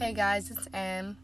Hey guys, it's Em.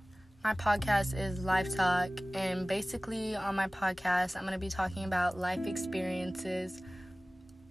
My podcast is Life Talk, and basically, on my podcast, I'm going to be talking about life experiences,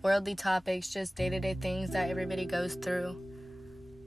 worldly topics, just day to day things that everybody goes through.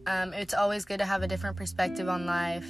Um, it's always good to have a different perspective on life,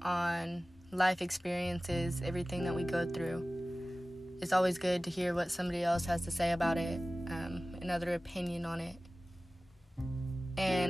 on life experiences, everything that we go through. It's always good to hear what somebody else has to say about it, um, another opinion on it.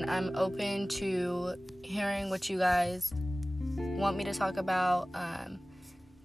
I'm open to hearing what you guys want me to talk about, um,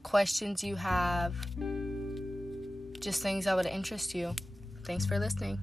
questions you have, just things that would interest you. Thanks for listening.